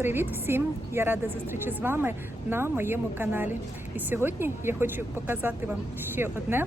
Привіт всім! Я рада зустрічі з вами на моєму каналі. І сьогодні я хочу показати вам ще одне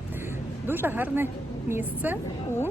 дуже гарне місце у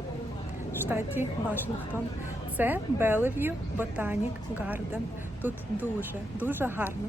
штаті Вашингтон. Це Bellevue Botanic Garden. Тут дуже дуже гарно.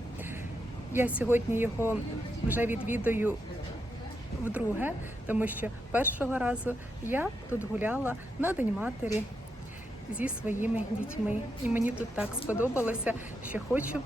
Я сьогодні його вже відвідую вдруге, тому що першого разу я тут гуляла на День матері зі своїми дітьми. І мені тут так сподобалося, що хочу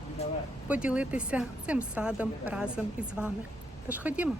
поділитися цим садом разом із вами. Тож ходімо,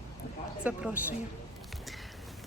запрошую.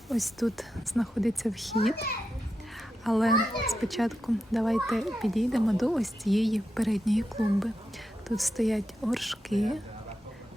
Ось тут знаходиться вхід, але спочатку давайте підійдемо до ось цієї передньої клумби. Тут стоять горшки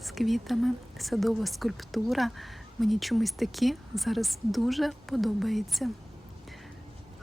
з квітами, садова скульптура. Мені чомусь такі зараз дуже подобається.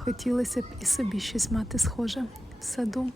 Хотілося б і собі щось мати схоже в саду,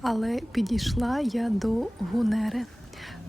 але підійшла я до гунери.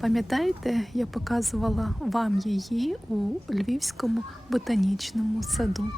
Пам'ятаєте, я показувала вам її у Львівському ботанічному саду.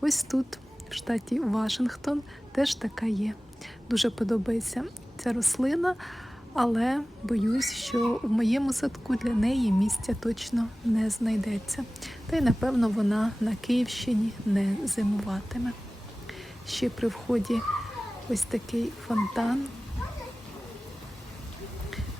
Ось тут, в штаті Вашингтон, теж така є. Дуже подобається ця рослина, але боюсь, що в моєму садку для неї місця точно не знайдеться. Та й напевно вона на Київщині не зимуватиме. Ще при вході ось такий фонтан.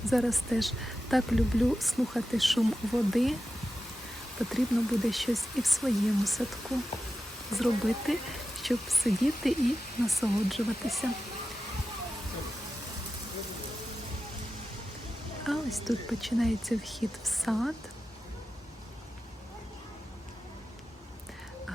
Зараз теж так люблю слухати шум води. Потрібно буде щось і в своєму садку зробити, щоб сидіти і насолоджуватися. А ось тут починається вхід в сад.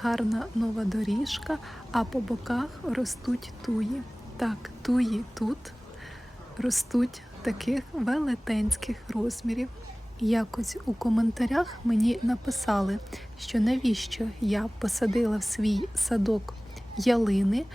Гарна нова доріжка, а по боках ростуть туї. Так, туї тут ростуть таких велетенських розмірів. Якось у коментарях мені написали, що навіщо я посадила в свій садок ялини,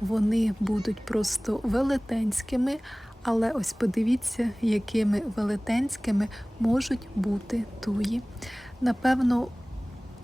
вони будуть просто велетенськими, але ось подивіться, якими велетенськими можуть бути туї. Напевно,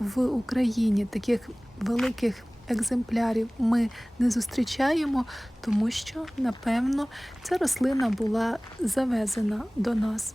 в Україні таких великих екземплярів ми не зустрічаємо, тому що, напевно, ця рослина була завезена до нас.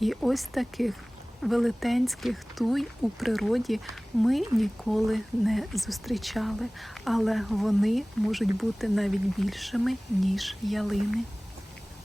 І ось таких велетенських туй у природі ми ніколи не зустрічали, але вони можуть бути навіть більшими, ніж ялини.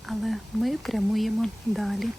Але ми прямуємо далі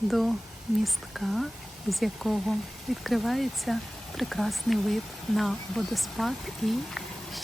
до містка, з якого відкривається прекрасний вид на водоспад і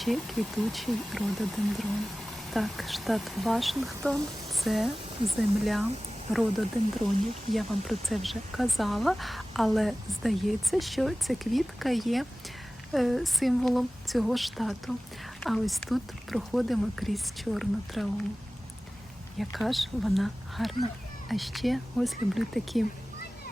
ще квітучий рододендрон. Так, штат Вашингтон це земля рододендронів. Я вам про це вже казала, але здається, що ця квітка є е, символом цього штату. А ось тут проходимо крізь чорну траву. Яка ж вона гарна. А ще ось люблю такі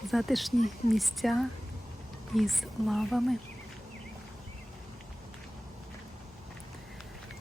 затишні місця із лавами.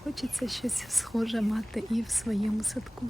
Хочеться щось схоже мати і в своєму садку.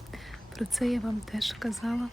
Про це я вам теж казала.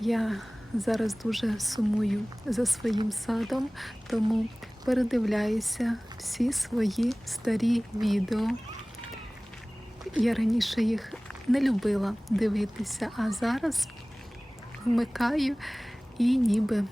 Я зараз дуже сумую за своїм садом, тому передивляюся всі свої старі відео. Я раніше їх не любила дивитися, а зараз вмикаю і ніби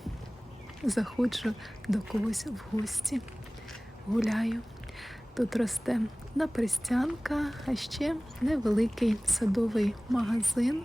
заходжу до когось в гості, гуляю. Тут росте напристянка, а ще невеликий садовий магазин.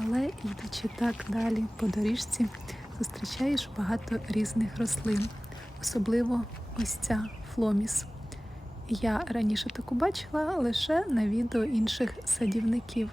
Але йдучи так далі по доріжці, зустрічаєш багато різних рослин, особливо ось ця фломіс. Я раніше таку бачила лише на відео інших садівників.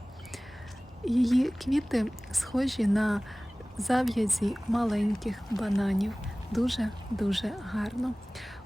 Її квіти схожі на зав'язі маленьких бананів. Дуже-дуже гарно.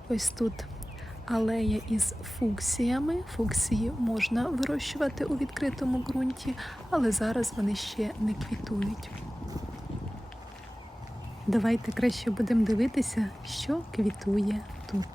Ось тут алея із фуксіями. Фуксії можна вирощувати у відкритому ґрунті, але зараз вони ще не квітують. Давайте краще будемо дивитися, що квітує тут.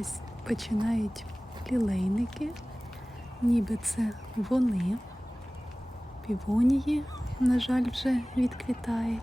Ось починають лілейники ніби це вони. Півонії, на жаль, вже відквітають.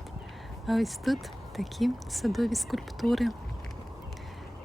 А ось тут такі садові скульптури.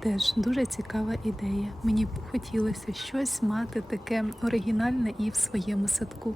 Теж дуже цікава ідея. Мені б хотілося щось мати таке оригінальне і в своєму садку.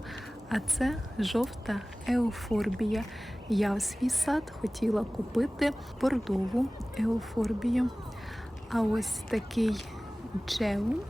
А це жовта еуфорбія. Я в свій сад хотіла купити бордову еуфорбію. А ось такий джеум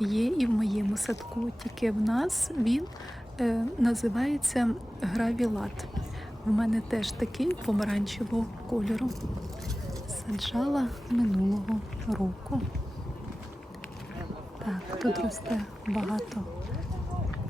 є і в моєму садку. Тільки в нас він е, називається гравілат. В мене теж такий помаранчевого кольору. Саджала минулого року. Так, тут росте багато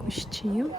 кущів.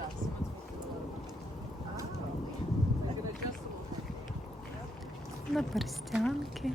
Наперстянки,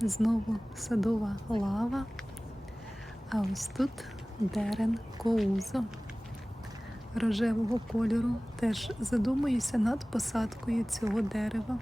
знову садова лава. А ось тут дерен коузо рожевого кольору. Теж задумуюся над посадкою цього дерева.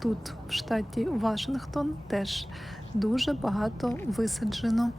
Тут, в штаті Вашингтон, теж дуже багато висаджено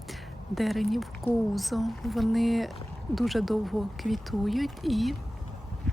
деренів коузо. Вони дуже довго квітують і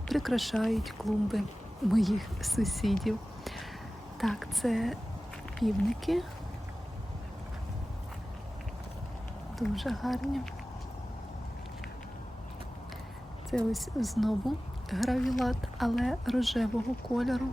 прикрашають клумби моїх сусідів. Так, це півники. Дуже гарні. Це ось знову гравілат, але рожевого кольору.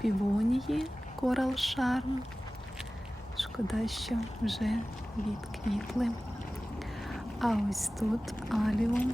Півонії Coral Charm. Шкода, що вже відквітли. А ось тут аліум.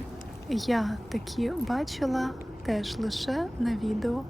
Я такі бачила теж лише на відео,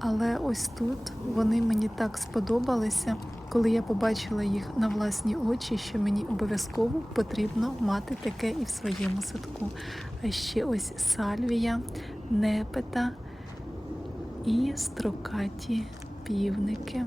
але ось тут вони мені так сподобалися, коли я побачила їх на власні очі, що мені обов'язково потрібно мати таке і в своєму садку. А ще ось сальвія, непета і строкаті півники.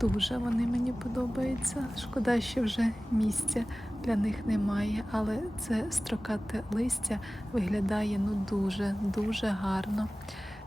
Дуже вони мені подобаються. Шкода, що вже місця для них немає, але це строкате листя виглядає ну дуже-дуже гарно.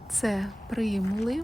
Це примули.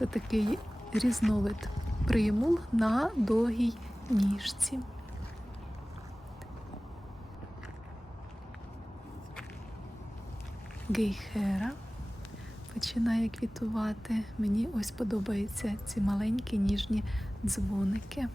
Це такий різновид примул на довгій ніжці. Гейхера починає квітувати. Мені ось подобаються ці маленькі ніжні дзвоники.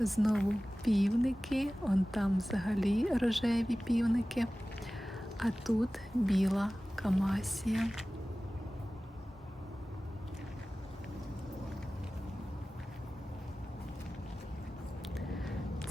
Знову півники, он там взагалі рожеві півники, а тут біла камасія.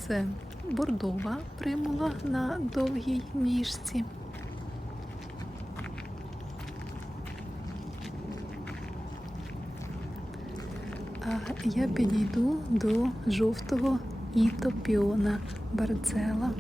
Це бордова примула на довгій ніжці. А я підійду до жовтого ітопіона Барцела.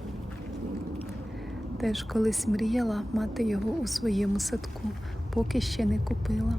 Теж колись мріяла мати його у своєму садку, поки ще не купила.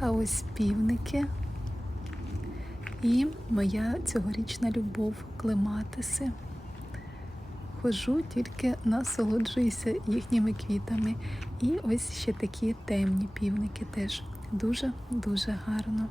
А ось півники і моя цьогорічна любов клематиси. Хожу, тільки насолоджуюся їхніми квітами. І ось ще такі темні півники теж дуже-дуже гарно.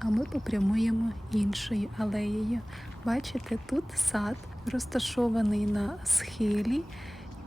А ми попрямуємо іншою алеєю. Бачите, тут сад розташований на схилі,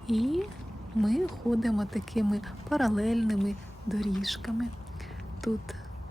і ми ходимо такими паралельними доріжками. Тут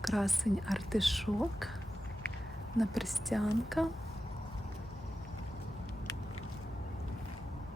красень артишок, наперстянка.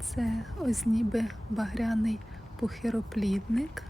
Це ось ніби багряний пухироплідник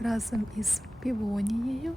разом із півонією.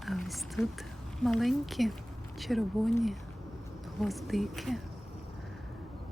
А ось тут маленькі червоні гвоздики.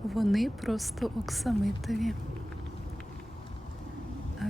Вони просто оксамитові.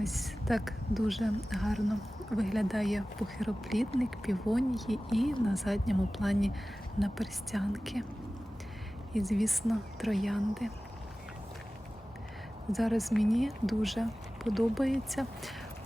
Ось так дуже гарно виглядає пухироплідник, півонії і на задньому плані наперстянки. І, звісно, троянди. Зараз мені дуже подобаються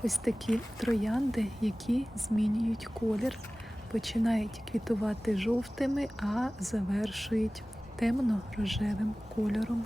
ось такі троянди, які змінюють колір, починають квітувати жовтими, а завершують темно-рожевим кольором.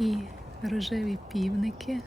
І рожеві півники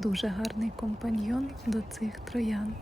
Дуже гарний компаньйон до цих троянд.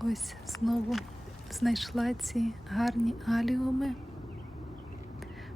Ось знову знайшла ці гарні аліуми.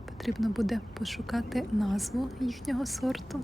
Потрібно буде пошукати назву їхнього сорту.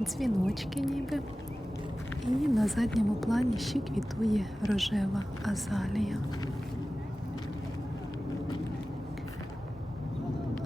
Дзвіночки ніби. І на задньому плані ще квітує рожева азалія.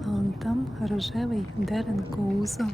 А он там рожевий дерен коузо.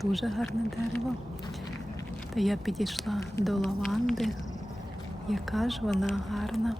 Дуже гарне дерево. Та я підійшла до лаванди. Яка ж вона гарна.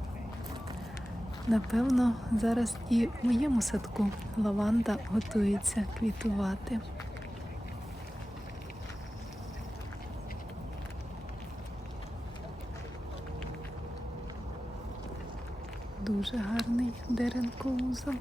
Напевно, зараз і в моєму садку лаванда готується квітувати. Дуже гарний деренкоуза.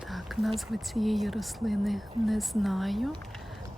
Так, назви цієї рослини не знаю.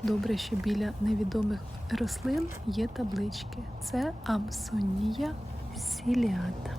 Добре, що біля невідомих рослин є таблички. Це Амсонія сіліата.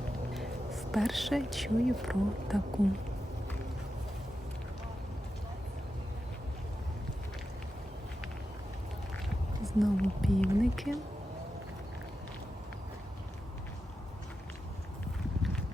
Вперше чую про таку. Знову півники.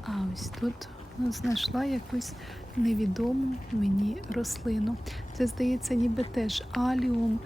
А ось тут знайшла якусь невідому мені рослину. Це здається, ніби теж аліум,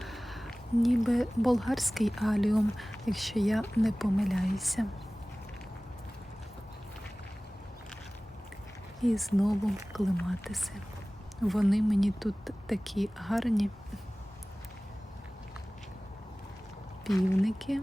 ніби болгарський аліум, якщо я не помиляюся. І знову клематиси. Вони мені тут такі гарні. Півники.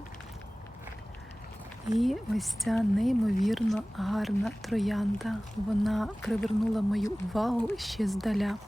І ось ця неймовірно гарна троянда. Вона привернула мою увагу ще здаля.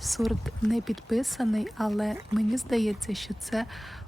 Сорт не підписаний, але мені здається, що це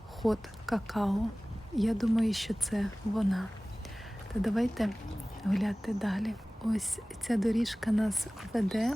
ход какао. Я думаю, що це вона. Та давайте гуляти далі. Ось ця доріжка нас веде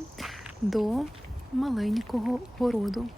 до маленького городу.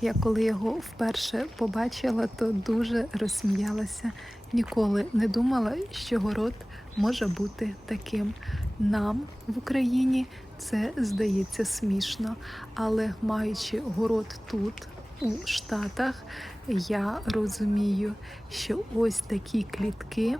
Я коли його вперше побачила, то дуже розсміялася. Ніколи не думала, що город може бути таким. Нам в Україні це здається смішно, але маючи город тут, у Штатах, я розумію, що ось такі клітки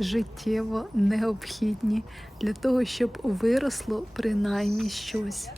життєво необхідні для того, щоб виросло принаймні щось.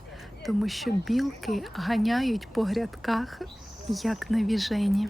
Тому що білки ганяють по грядках, як на віжені.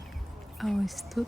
А ось тут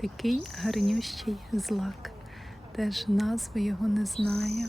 такий гарнющий злак. Теж назви його не знаю.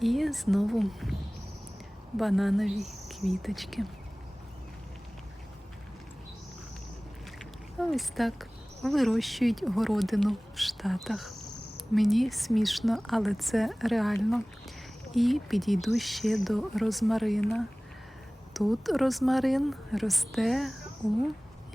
І знову бананові квіточки. Ось так вирощують городину в Штатах. Мені смішно, але це реально. І підійду ще до розмарина. Тут розмарин росте у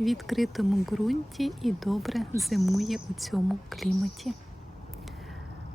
відкритому ґрунті і добре зимує у цьому кліматі.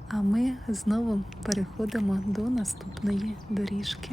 А ми знову переходимо до наступної доріжки.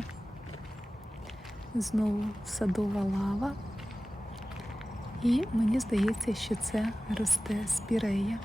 Знову садова лава. І мені здається, що це росте спірея.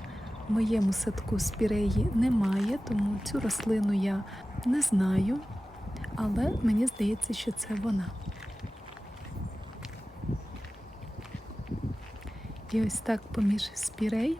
В моєму садку спіреї немає, тому цю рослину я не знаю, але мені здається, що це вона. І ось так поміж спірей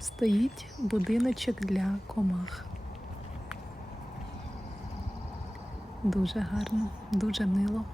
стоїть будиночок для комах. Дуже гарно, дуже мило.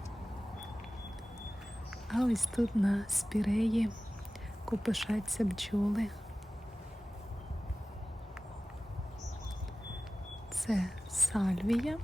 А ось тут на спіреї копишаться бджоли. Це сальвія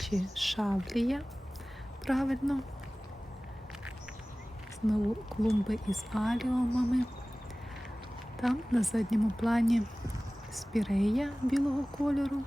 чи шавлія, правильно. Клумби із аліумами. Там на задньому плані спірея білого кольору.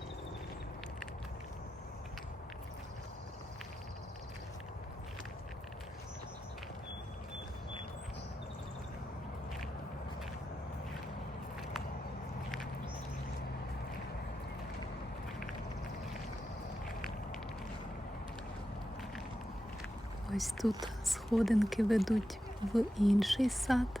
Ось тут сходинки ведуть в інший сад.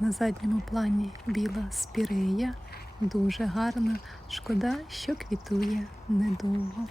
На задньому плані біла спірея. Дуже гарна. Шкода, що квітує недовго.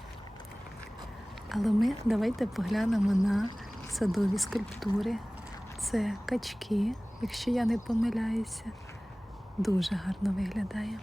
Але ми давайте поглянемо на садові скульптури. Це качки, якщо я не помиляюся. Дуже гарно виглядає.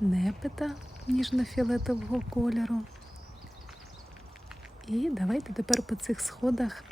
Непита ніжно-фіолетового кольору. І давайте тепер по цих сходах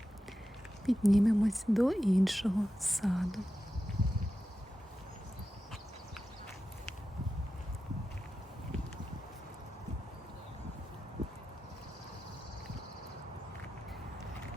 піднімемось до іншого саду.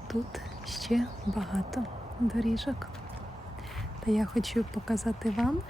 Тут ще багато доріжок. Та я хочу показати вам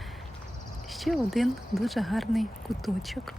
ще один дуже гарний куточок.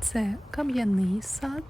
Це кам'яний сад,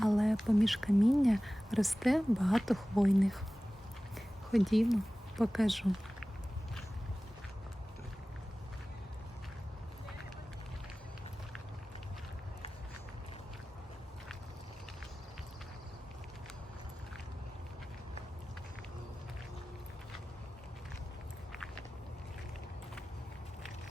але поміж каміння росте багато хвойних. Ходімо, покажу.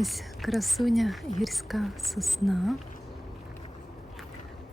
Ось красуня гірська сосна.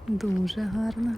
Дуже гарна.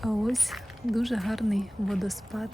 А ось дуже гарний водоспад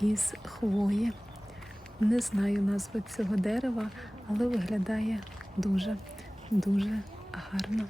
із хвої. Не знаю назви цього дерева, але виглядає дуже, дуже гарно.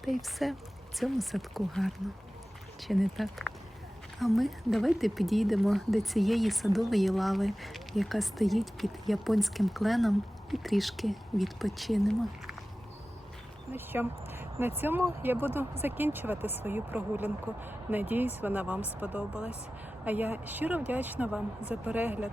Та й все в цьому садку гарно. Чи не так? А ми давайте підійдемо до цієї садової лави, яка стоїть під японським кленом, і трішки відпочинемо. Ну що, на цьому я буду закінчувати свою прогулянку. Надіюсь, вона вам сподобалась. А я щиро вдячна вам за перегляд.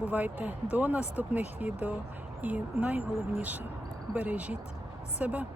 Бувайте до наступних відео і найголовніше бережіть себе.